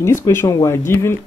in this question we are given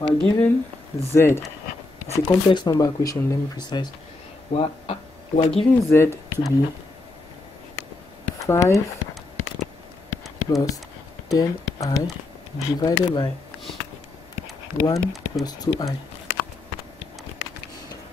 we are given z. It's a complex number equation let me precise. We are, we are given z to be 5 plus 10i divided by 1 plus 2i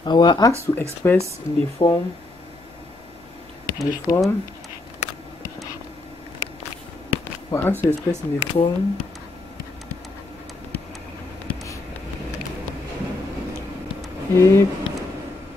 and we are asked to express in the form the form we're asked to express in the form a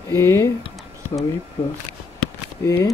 a sorry plus a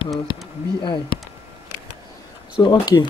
plus bi so okay.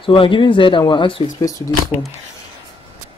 So we're given z and we're asked to express to this form.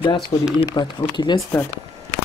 That's for the a part. Okay let's start.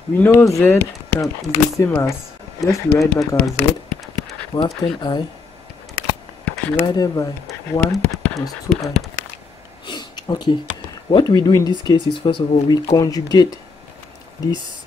We know z can, is the same as let's write back our z. We have 10i divided by 1 plus 2i okay what we do in this case is first of all we conjugate this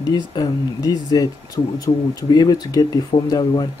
this um this z to to to be able to get the form that we want.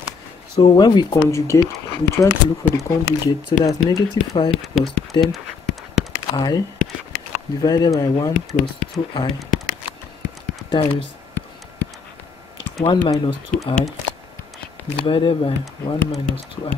So when we conjugate we try to look for the conjugate. So that's negative 5 plus 10 i divided by 1 plus 2i times 1 minus 2i divided by 1 minus 2i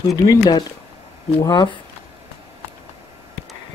so doing that we'll have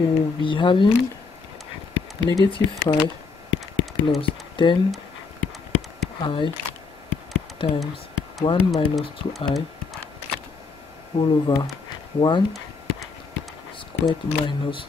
we'll be having negative 5 plus 10 i times 1 minus 2i all over 1 squared minus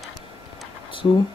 2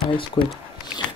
i squared.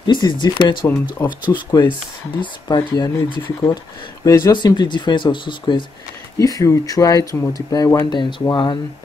This is different from of two squares. This part here i know it's difficult but it's just simply difference of two squares. If you try to multiply 1 times 1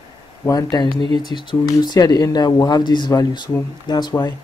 1 times negative 2 you see at the end that we'll have this value. So that's why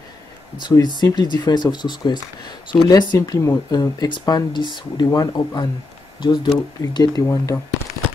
so it's simply difference of two squares. So let's simply uh, expand this the one up and just do get the one down.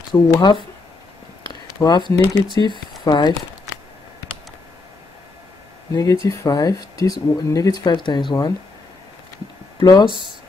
So we'll have we'll have negative 5 negative 5 this negative 5 times 1 plus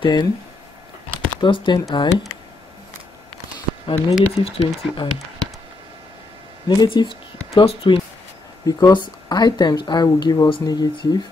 10 plus 10i and negative 20i negative plus 20 because i times i will give us negative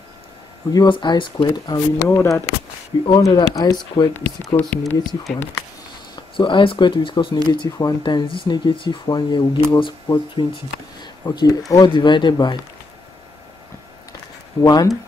will give us i squared and we know that we all know that i squared is equal to negative 1 so i squared is equal to negative 1 times this negative 1 here will give us 420 okay all divided by 1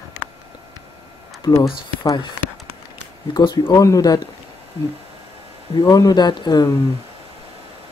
plus 5 because we all know that we all know that um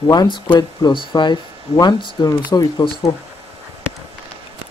1 squared plus 5 1 um, sorry plus 4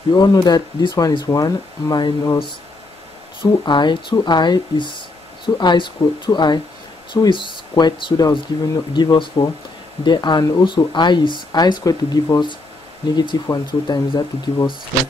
we all know that this one is 1 minus 2i 2i is 2i squared 2i 2 is squared so that was given give us 4 there and also i is i squared to give us negative 1 2 times that to give us that.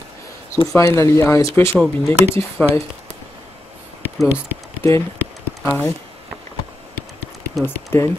So finally our expression will be negative 5 plus 10 i plus 10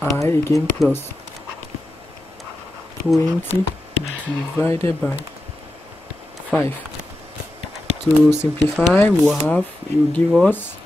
i again plus 20 divided by 5 to simplify we'll have it will give us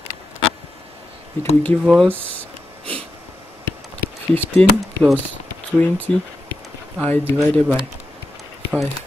it will give us 15 plus 20 i divided by 5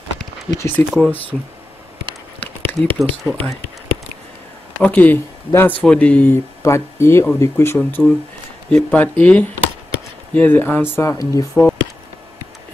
which is equals to 3 plus 4i okay that's for the part a of the equation. So the part a here's the answer in the form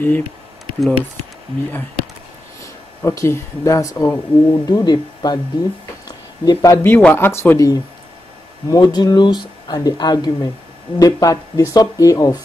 a plus bi okay that's all. We'll do the part b. The part b will ask for the modulus and the argument. The part the sub a of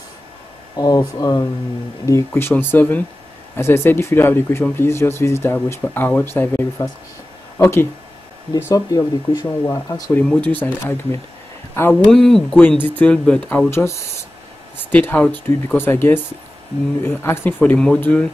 of um, the question 7 as i said if you don't have the question please just visit our, our website very fast. Okay the sub a of the question will ask for the modulus and the argument. I won't go in detail but i will just state how to do it because i guess Mm, asking for the module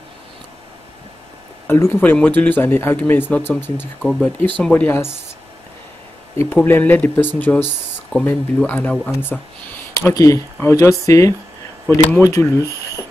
looking for the modulus and the argument is not something difficult but if somebody has a problem let the person just comment below and i will answer. Okay i'll just say for the modulus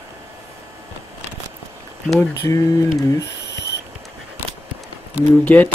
modulus you get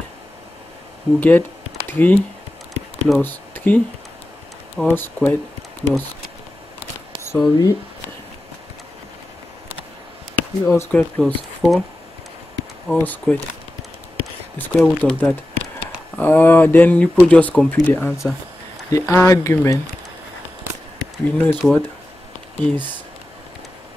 you get 3 plus 3 all squared plus sorry 3 all squared plus 4 all squared. The square root of that. Uh, then you could just compute the answer. The argument we know is what? Is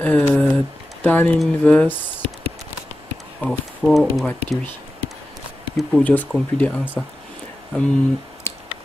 uh, tan inverse of 4 over 3 people just compute the answer. Um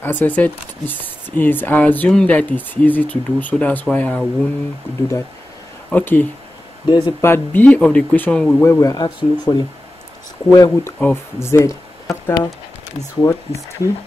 as i said is is i assume that it's easy to do so that's why i won't do that. Okay there's a part b of the question where we are asked to look for the square root of z. After is what? Is 3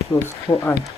plus 4i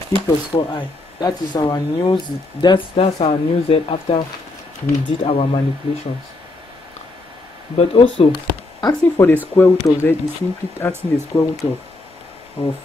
3 plus 4i that is our new z that's that's our new z after we did our manipulations. But also asking for the square root of z is simply asking the square root of of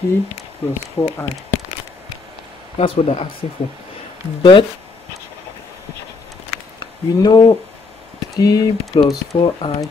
3 plus 4i that's what they're asking for. But you know 3 plus 4i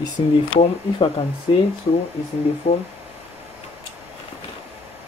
is in the form if i can say so is in the form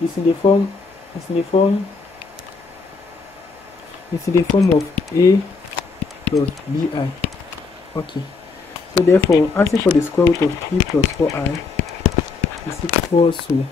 is in the form is in the form it's in the form of a plus bi okay. So therefore asking for the square root of 3 plus 4i is equal to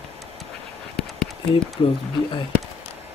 a plus bi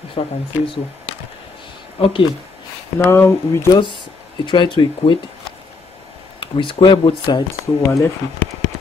if i can say so. Okay now we just try to equate. We square both sides so we're left with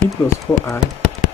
3 plus 4i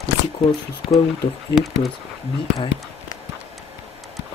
is equal to square root of a plus bi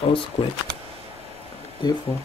all squared. Therefore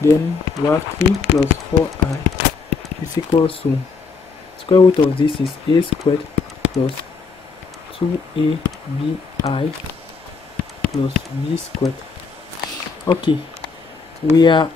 then we have 3 plus 4i is equal to square root of this is a squared plus 2abi plus b squared. Okay. We are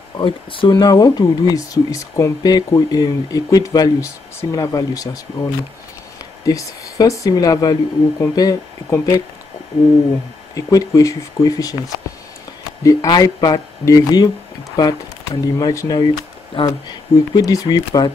so now what we'll do is to is compare co um, equate values similar values as we all know. This first similar value we'll compare compare we'll equate coefficients. The i part the real part and the imaginary um, we equate this real part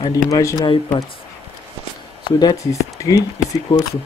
and the imaginary part so that is 3 is equal to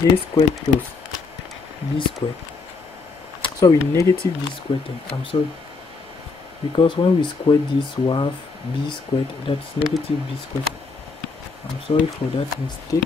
a squared plus b squared sorry negative b squared i'm sorry. Because when we square this we have b squared that's negative b squared i'm sorry for that mistake.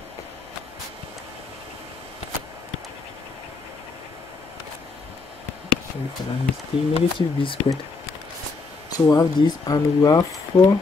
Sorry for that mistake. Negative b squared. So we have this and we have 4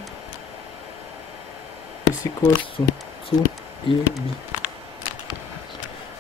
is equals to 2ab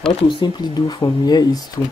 what we simply do from here is to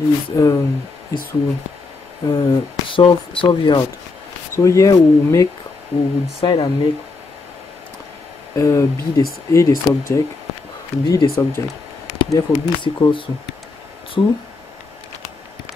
is um is to uh, solve solve it out. So here we'll make we'll decide and make uh, b this a the subject b the subject. Therefore b is equals to 2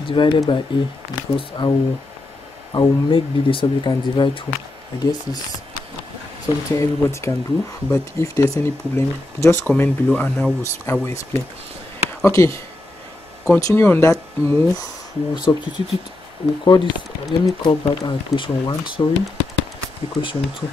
divided by a because i will i will make b the subject and divide 2 i guess it's something everybody can do but if there's any problem just comment below and i will i will explain. Okay continue on that move. We'll substitute it we'll call this let me call back our equation one sorry equation two.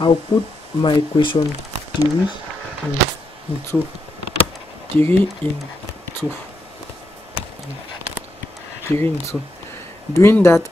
I'll put my equation three in, into three into three into doing that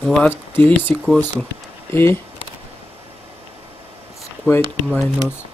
we'll have three is equals to a squared minus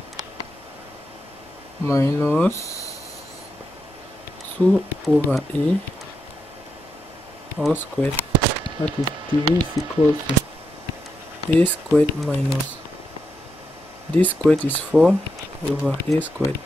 minus 2 over a all squared that is 3 is equal to a squared minus this squared is 4 over a squared.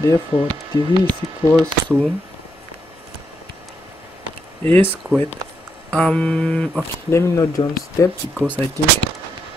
Therefore 3 is equal to a squared. Um okay let me not jump steps because i think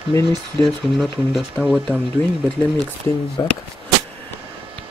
many students will not understand what i'm doing but let me explain it back.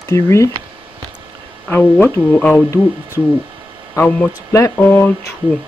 Three I what will I'll do to I'll multiply all through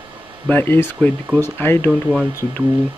by a squared because I don't want to do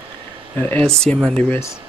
uh, LCM and the rest.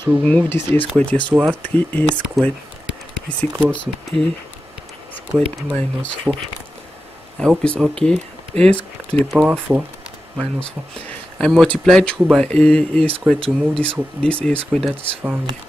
To remove this a squared here so I have 3a squared is equals to a squared minus 4 I hope it's okay. A to the power 4 minus 4 I multiplied through by a a squared to move this this a squared that is found here.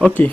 Okay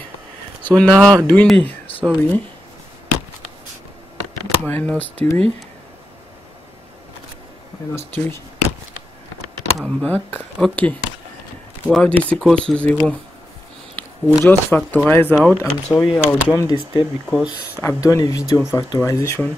so now doing the sorry minus 3 minus 3 I'm back. Okay while this equals to 0 we'll just factorize out. I'm sorry I'll jump this step because I've done a video on factorization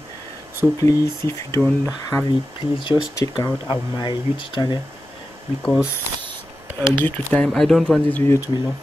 so please if you don't have it please just check out my YouTube channel because uh, due to time I don't want this video to be long.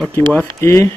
Okay we have a.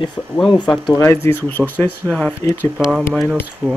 If when we factorize this we successfully have a to the power minus 4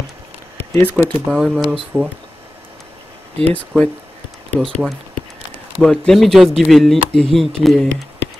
a squared to the power minus 4 a squared plus 1 but let me just give a, a hint here.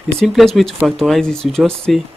The simplest way to factorize is to just say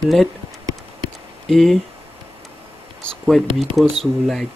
let a squared be equal to like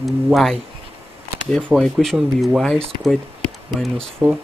y. Therefore equation will be y squared minus 4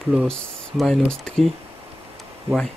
plus minus 3 y.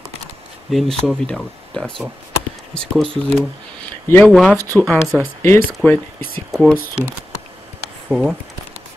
Then you solve it out. That's all. It's equals to 0 here we have two answers. A squared is equals to 4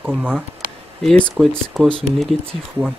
comma a squared is equals to negative 1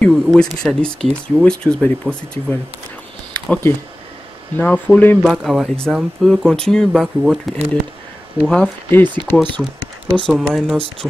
you always at this case. You always choose by the positive value. Okay. Now following back our example continuing back with what we ended we have a is equals to plus or minus 2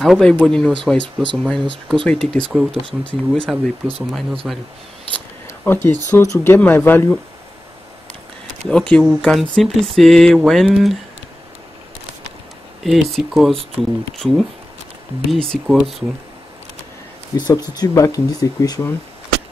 i hope everybody knows why it's plus or minus because when you take the square root of something you always have a plus or minus value. Okay so to get my value okay we can simply say when a is equals to 2 b is equals to we substitute back in this equation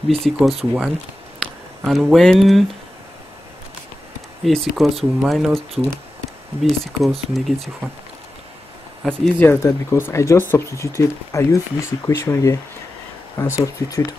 b is equals to 1 and when a is equals to minus 2 b is equals to negative 1 as easy as that because i just substituted i use this equation here and substitute.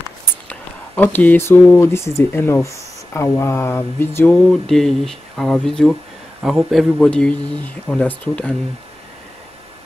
Okay so this is the end of our video the our video. I hope everybody understood and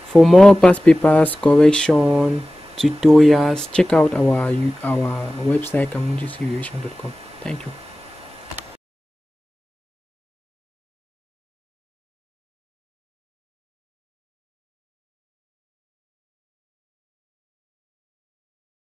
for more past papers correction tutorials check out our our website cameroongcerevision.com thank you